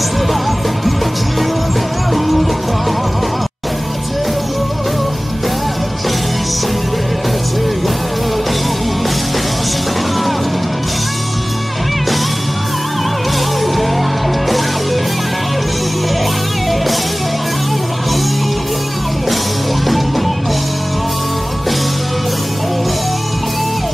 Christ above.